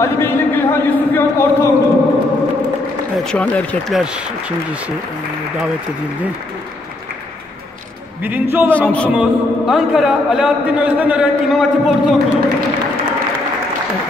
Ali Beyli Gülhan Yusufyan Ortaokulu. Evet şu an erkekler ikincisi e, davet edildi. Birinci olan Samsun. okulumuz Ankara Alaaddin Özdenören İmam Hatip Ortaokulu.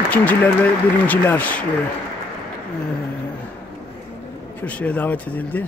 İkinciler ve birinciler e, e, kürsüye davet edildi.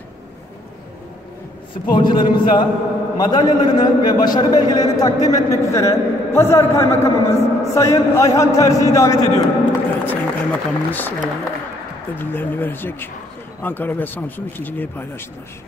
Sporcularımıza madalyalarını ve başarı belgelerini takdim etmek üzere Pazar Kaymakamımız Sayın Ayhan Terzi'yi davet ediyorum. Kaymakamımız e, ödüllerini verecek. Ankara ve Samsun ikinciliği paylaştılar.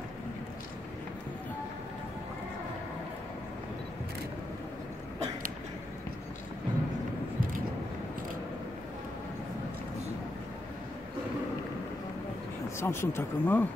Samsun takımı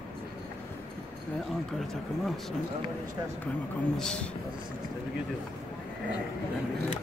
ve Ankara takımı Kaymakamımız Turnuva şampiyonumuz.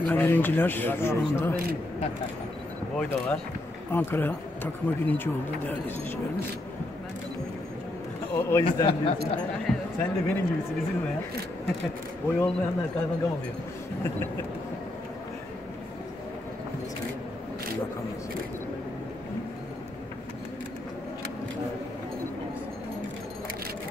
Ve birinciler şu anda Boy da var. Ankara takımı birinci oldu değerli izleyicilerimiz. O, o yüzden diyorsun. Sen de benim gibisin üzülme ya. Boy olmayanlar kaymakam oluyor. Evet.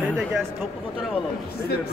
Şey de gelsin toplu fotoğraf alalım.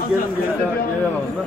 Gelin geri geri alalım da.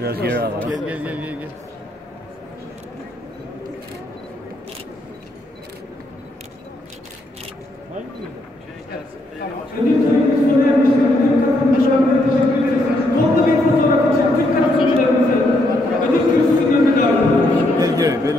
Biraz geri alalım. Gel gel. Gel gel. gel.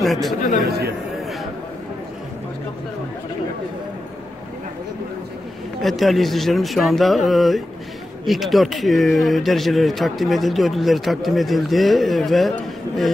Evet. Evet değerli izleyicilerimiz şu anda e, ilk dört e, dereceleri takdim edildi, ödülleri takdim edildi e, ve e,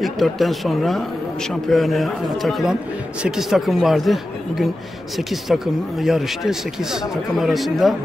ilk dörtten sonra şampiyonaya takılan 8 takım vardı. Bugün 8 takım yarıştı. 8 takım arasında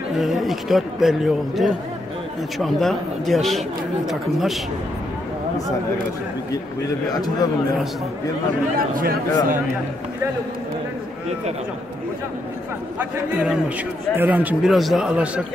e, ilk dört belli oldu. E, şu anda diğer takımlar Bir saniye arkadaşlar. Bir, böyle bir açılalım ya. Gelin abi. Eren var. Eren'cim biraz daha alarsak.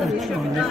Evet şu anda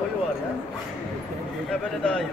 Boyu var ya. Ya böyle daha iyi.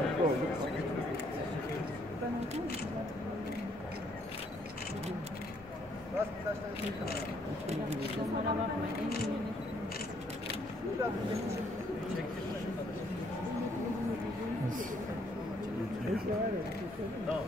Tamam.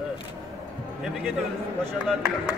Evet. Tebrik ediyoruz. Başarılar diliyoruz.